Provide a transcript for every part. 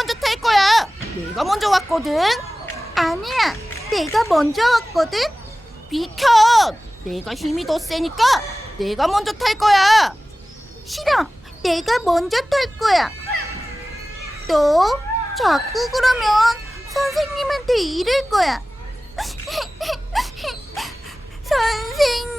먼저 탈 거야. 내가 먼저 왔거든. 아니야, 내가 먼저 왔거든. 비켜. 내가 힘이 더 세니까 내가 먼저 탈 거야. 싫어, 내가 먼저 탈 거야. 너 자꾸 그러면 선생님한테 이를 거야. 선생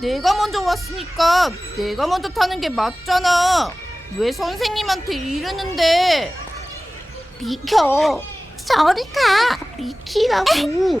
내가 먼저 왔으니까 내가 먼저 타는 게 맞잖아. 왜 선생님한테 이러는데? 비켜. 저리 가. 비키라고.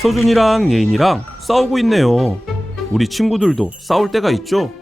서준이랑 예인이랑 싸우고 있네요. 우리 친구들도 싸울 때가 있죠.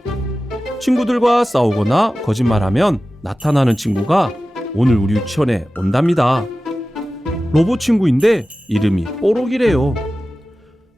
친구들과 싸우거나 거짓말하면 나타나는 친구가 오늘 우리 유치원에 온답니다. 로봇 친구인데 이름이 뽀록이래요.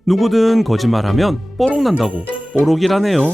누구든 거짓말하면 뽀록 난다고 뽀록이라네요.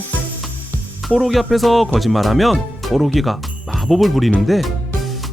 뽀록이 앞에서 거짓말하면 뽀록이가 마법을 부리는데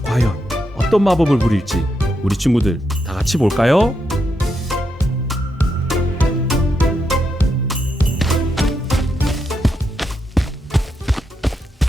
과연 어떤 마법을 부릴지 우리 친구들 다 같이 볼까요?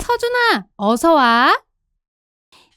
서준아, 어서 와.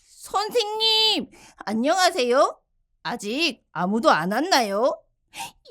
선생님, 안녕하세요. 아직 아무도 안 왔나요?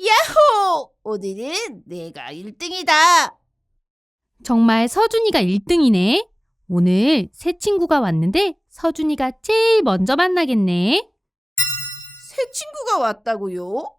야호! 오늘은 내가 1등이다. 정말 서준이가 1등이네. 오늘 새 친구가 왔는데 서준이가 제일 먼저 만나겠네. 새 친구가 왔다고요?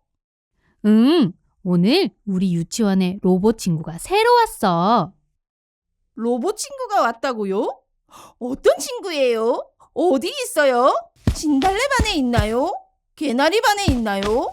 응, 오늘 우리 유치원에 로봇 친구가 새로 왔어. 로봇 친구가 왔다고요? 어떤 친구예요? 어디 있어요? 진달래반에 있나요? 개나리반에 있나요?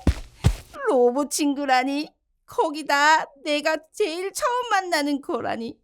로봇 친구라니 거기다 내가 제일 처음 만나는 거라니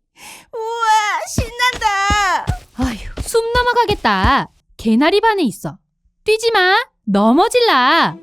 우와 신난다 아휴, 숨 넘어가겠다. 개나리 반에 있어. 뛰지 마. 넘어질라.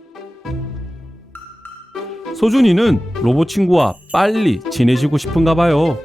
소준이는 로봇 친구와 빨리 친해지고 싶은가 봐요.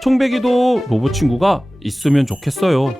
총배기도 로봇 친구가 있으면 좋겠어요.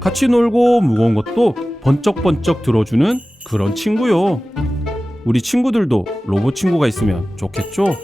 같이 놀고 무거운 것도 번쩍번쩍 들어주는 그런 친구요. 우리 친구들도 로봇 친구가 있으면 좋겠죠?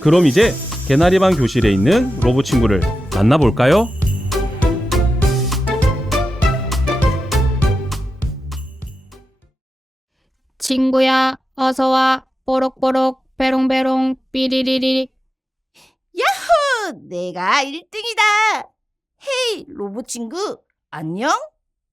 그럼 이제 개나리반 교실에 있는 로봇 친구를 만나볼까요? 친구야, 어서 와. 뽀록뽀록, 베롱베롱, 삐리리리. 후, 내가 1등이다 헤이 로봇 친구 안녕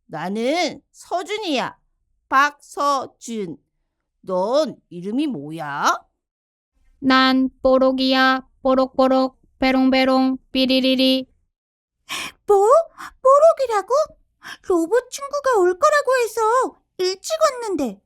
나는 서준이야 박서준 넌 이름이 뭐야? 난 뽀록이야. 뽀록뽀록, 베롱베롱, 삐리리리. 뭐? 뽀록이라고? 로봇 친구가 올 거라고 해서 일찍 왔는데.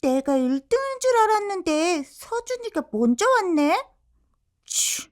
내가 1등인 줄 알았는데 서준이가 먼저 왔네? 치,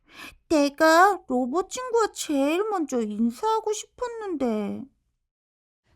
내가 로봇 친구와 제일 먼저 인사하고 싶었는데.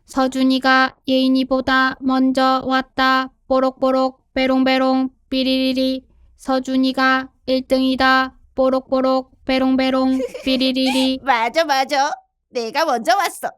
서준이가 예인이보다 먼저 왔다. 뽀록뽀록, 베롱베롱, 삐리리리. 서준이가 1등이다. 뽀록뽀록, 베롱베롱, 삐리리리. 맞아 맞아 내가 먼저 왔어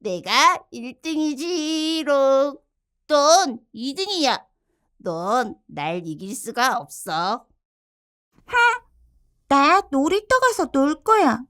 내가 1등이지롱 넌 2등이야 넌 날 이길 수가 없어 나 놀이터 가서 놀 거야.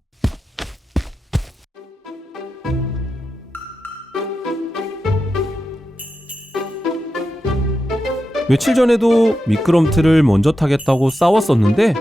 며칠 전에도 미끄럼틀을 먼저 타겠다고 싸웠었는데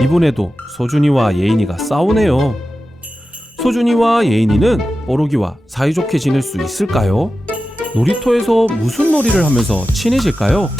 이번에도 소준이와 예인이가 싸우네요. 소준이와 예인이는 뽀록이와 사이좋게 지낼 수 있을까요? 놀이터에서 무슨 놀이를 하면서 친해질까요?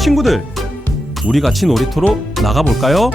친구들, 우리 같이 놀이터로 나가볼까요?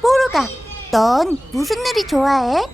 뽀로가, 넌 무슨 놀이 좋아해?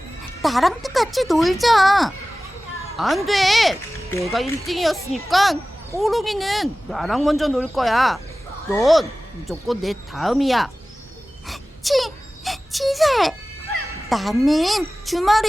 나랑도 같이 놀자. 안 돼! 내가 1등이었으니까 뽀록이는 나랑 먼저 놀 거야. 넌 무조건 내 다음이야. 치, 치살. 나는 주말에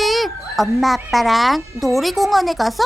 엄마 아빠랑 놀이공원에 가서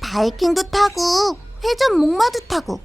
바이킹도 타고 회전 목마도 타고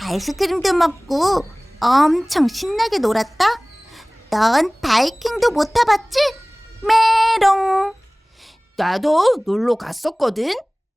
아이스크림도 먹고 엄청 신나게 놀았다. 넌 바이킹도 못 타봤지? 메롱. 나도 놀러 갔었거든.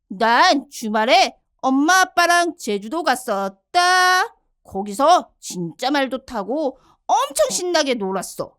난 주말에 엄마 아빠랑 제주도 갔었다. 거기서 진짜 말도 타고 엄청 신나게 놀았어.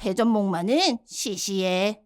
회전목마는 시시해.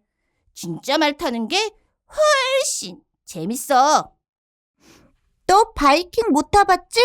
진짜 말 타는 게 훨씬 재밌어. 너 바이킹 못 타봤지?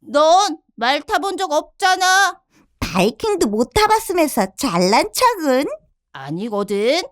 넌 말 타본 적 없잖아. 바이킹도 못 타봤으면서 잘난 척은? 아니거든.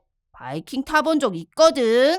바이킹 타본 적 있거든.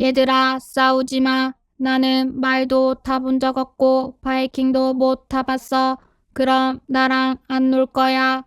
얘들아, 싸우지 마. 나는 말도 타본 적 없고 바이킹도 못 타봤어. 그럼 나랑 안 놀 거야.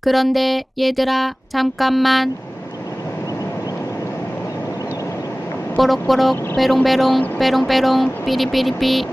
그런데 얘들아, 잠깐만. 뽀록뽀록, 빼롱빼롱, 빼롱빼롱, 삐리삐리삐.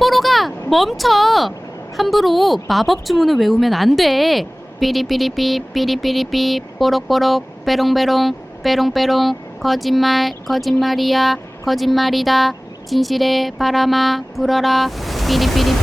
뽀로가, 멈춰! 함부로 마법 주문을 외우면 안 돼. 삐리삐리삐, 삐리삐리삐, 뽀록뽀록, 빼롱빼롱, 빼롱빼롱, 거짓말, 거짓말이야, 거짓말이다. 진실의 바람아, 불어라. 삐리삐리삐,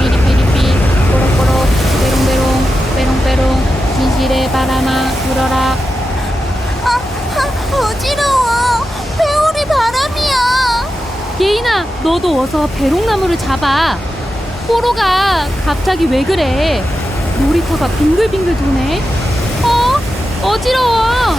삐리삐리삐, 뽀록뽀록, 빼롱빼롱, 빼롱빼롱, 진실의 바람아, 불어라. 어지러워. 회오리 바람이야. 예인아, 너도 어서 배롱나무를 잡아. 뽀로가 갑자기 왜 그래? 놀이터가 빙글빙글 도네. 어? 어지러워.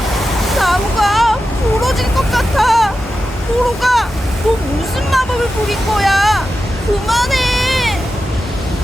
나무가 부러질 것 같아. 보로가 너 무슨 마법을 부릴 거야? 그만해.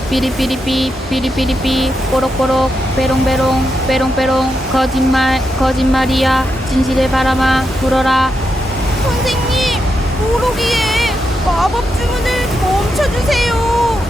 삐리삐리삐, 삐리삐리삐, 뽀록뽀록, 빼롱빼롱, 빼롱빼롱, 거짓말, 거짓말이야. 진실의 바람아, 불어라. 선생님, 모로기에 마법 주문을 멈춰주세요.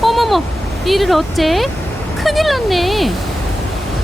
어머머, 이를 어째? 큰일 났네.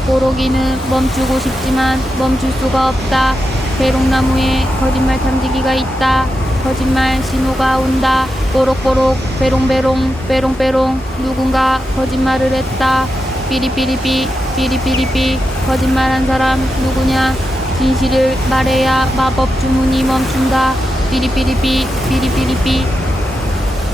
뽀록이는 멈추고 싶지만 멈출 수가 없다. 배롱나무에 거짓말 탐지기가 있다. 거짓말 신호가 온다. 뽀록뽀록, 베롱베롱, 빼롱빼롱. 누군가 거짓말을 했다. 삐리삐리삐, 삐리삐리삐. 거짓말한 사람 누구냐? 진실을 말해야 마법 주문이 멈춘다. 삐리삐리삐, 삐리삐리삐.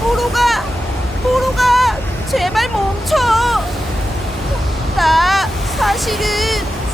보로가, 보로가, 제발 멈춰. 나 사실은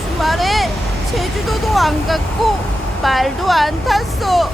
주말에 제주도도 안 갔고 말도 안 탔어.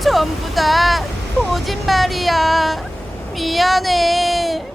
전부 다 거짓말이야. 미안해.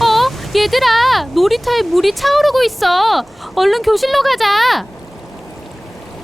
어, 얘들아, 놀이터에 물이 차오르고 있어. 얼른 교실로 가자.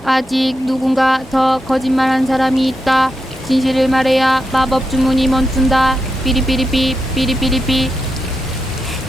아직 누군가 더 거짓말한 사람이 있다. 진실을 말해야 마법 주문이 멈춘다. 삐리삐리삐, 삐리삐리삐.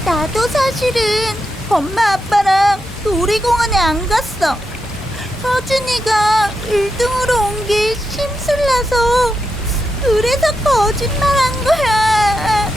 나도 사실은 엄마 아빠랑 놀이공원에 안 갔어. 서준이가 1등으로 온 게 심술나서 그래서 거짓말한 거야.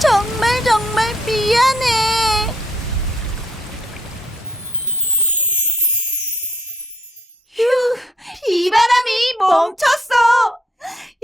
정말 정말 미안해. 비바람이 멈췄어.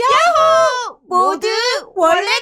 야호! 모두 돌아왔어.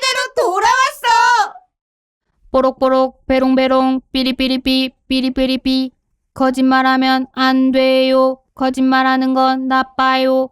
뽀록뽀록, 베롱베롱, 삐리삐리삐, 삐리삐리삐. 거짓말하면 안 돼요. 거짓말하는 건 나빠요.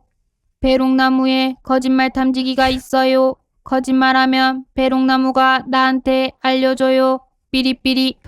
배롱나무에 거짓말 탐지기가 있어요. 거짓말하면 배롱나무가 나한테 알려줘요. 삐리삐리.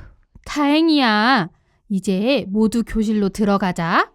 다행이야. 이제 모두 교실로 들어가자.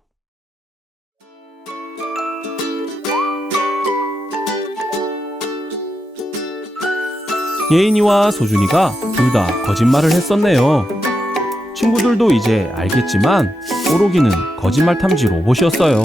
예인이와 소준이가 둘 다 거짓말을 했었네요. 친구들도 이제 알겠지만 뽀록이는 거짓말 탐지 로봇이었어요.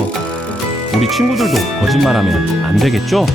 우리 친구들도 거짓말하면 안 되겠죠?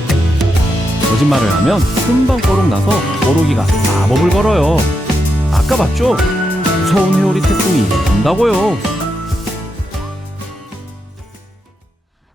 거짓말을 하면 금방 뽀록 나서 뽀록이가 마법을 걸어요. 아까 봤죠? 무서운 회오리 태풍이 온다고요.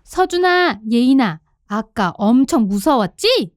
서준아, 예인아, 아까 엄청 무서웠지?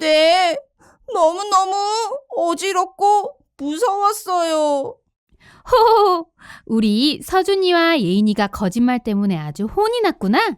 네, 너무너무 어지럽고 무서웠어요. 호호, 우리 서준이와 예인이가 거짓말 때문에 아주 혼이 났구나.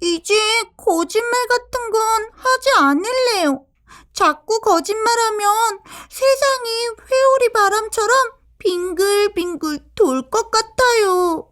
이제 거짓말 같은 건 하지 않을래요. 자꾸 거짓말하면 세상이 회오리 바람처럼 빙글빙글 돌 것 같아요.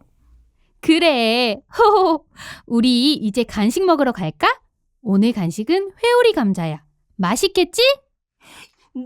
그래, 호호, 우리 이제 간식 먹으러 갈까? 오늘 간식은 회오리 감자야. 맛있겠지?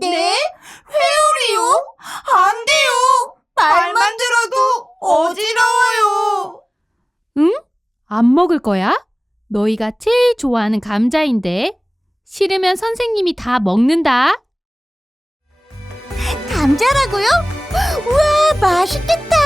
네? 회오리요? 안 돼요. 말만 들어도 어지러워요. 안 먹을 거야? 너희가 제일 좋아하는 감자인데. 싫으면 선생님이 다 먹는다. 감자라고요? 우와, 맛있겠다.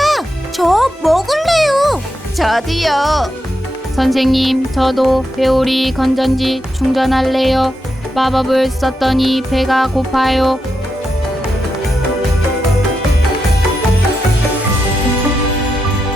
저 먹을래요. 저도요. 선생님, 저도 회오리 건전지 충전할래요. 마법을 썼더니 배가 고파요.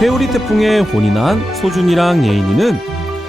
회오리 태풍에 혼이 난 소준이랑 예인이는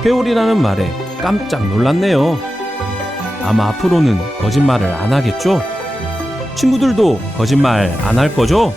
회오리라는 말에 깜짝 놀랐네요. 아마 앞으로는 거짓말을 안 하겠죠? 친구들도 거짓말 안 할 거죠?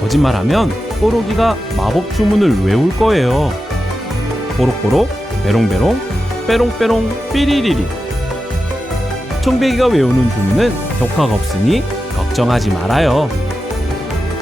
거짓말하면 뽀록이가 마법 주문을 외울 거예요. 뽀록뽀록, 베롱베롱, 빼롱빼롱, 삐리리리. 청배기가 외우는 주문은 효과가 없으니 걱정하지 말아요.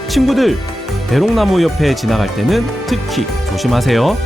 친구들, 대롱나무 옆에 지나갈 때는 특히 조심하세요.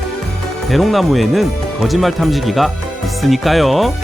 대롱나무에는 거짓말 탐지기가 있으니까요.